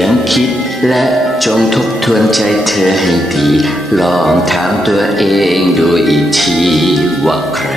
ยังคิดและจงทบทวนใจเธอให้ดี ลองถามตัวเองดูอีกทีว่าใคร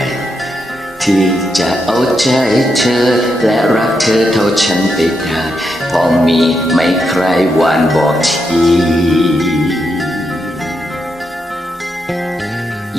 ที่จะเอาใจเธอและรักเธอเท่าฉันไปได้พอมีไม่ใครหวานบอกที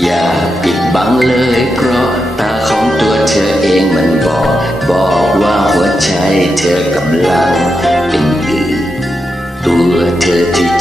อย่าปิดบังเลยเพราะตาของตัวเธอเองมันบอก บอกว่าหัวใจเธอกำลัง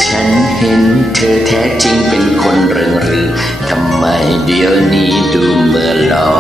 ฉันเห็นเธอแท้จริงเป็นคนเริงรือทำไมเดี๋ยวนี้ดูเมื่อหลอ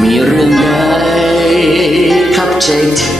มีเรื่องใดขับใจเธอ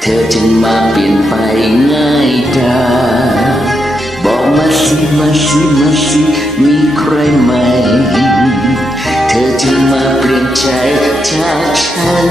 เธอจึงมาเปลี่ยนไปง่ายดายบอกมาสิมาสิมาสิมีใครไหม เธอจึงมาเปลี่ยนใจจากฉัน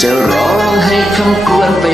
จะร้องให้คำกรวนไป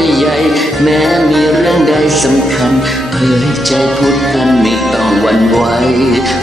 แม้มีเรื่องใดสำคัญเผยใจพูดกันไม่ต้องวันไหว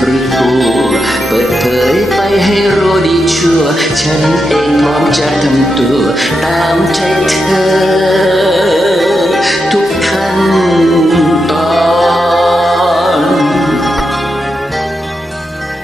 หรือกลัวเปิดเผยไปให้รู้ดีชั่ว ฉันเองพร้อมจะทำตัว ตามใจเธอ ทุกขั้นตอน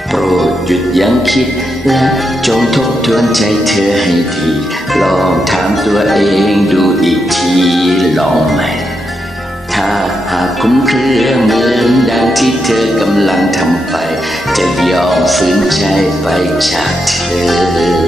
โปรดหยุดยั้งคิด และจงทบทวนใจเธอให้ดี ลองถามตัวเองดูอีกทีลองไหม ถ้าหากคุ้มเครือเหมือนดังที่เธอกำลังทำไป จะยอมฝืนใจไปจากเธอ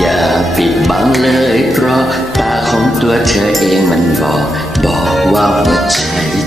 อย่าปิดบังเลยเพราะตาของตัวเธอเองมันบอก บอกว่าหัวใจ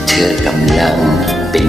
เธอกำลังเป็น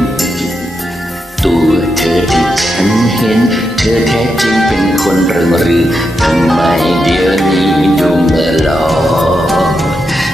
ตัวเธอที่ฉันเห็น เธอแท้จริงเป็นคนเริงรือทำไมเดี๋ยวนี้ดูเมื่อหลอก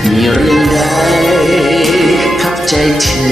มีเรื่องใดขับใจเธอ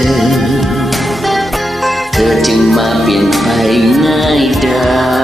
เธอจึงมาเปลี่ยนไปง่ายด้บอก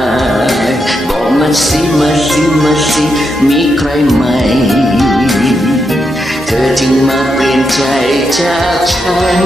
มาสิมาสิมาสิมีใครไหม เธอจึงมาเปลี่ยนใจจากฉัน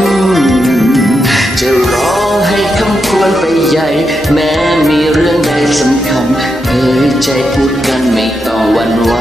จะร้องให้คำควรไปใหญ่ แม้มีเรื่องใดสำคัญเผยใจพูดกันไม่ต้องวันไหว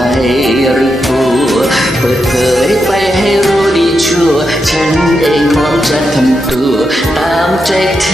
หรือกลัว เปิดเผยไปให้รู้ดีชั่ว ฉันเองพร้อมจะทำตัว ตามใจเธ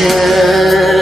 อ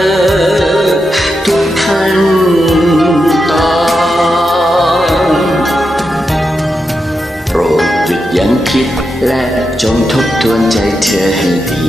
หยุดยังคิดและจงทบทวนใจเธอให้ดี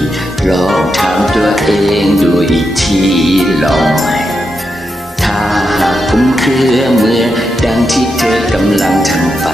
ลองถามตัวเองดูอีกทีลองไหม่ถ้าหากคุ้มเครือเมื่อดังที่เธอกำลังทำไป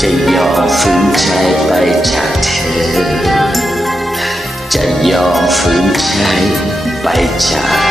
จะยอมฝืนใจไปจากเธอ จะยอมฝืนใจไปจาก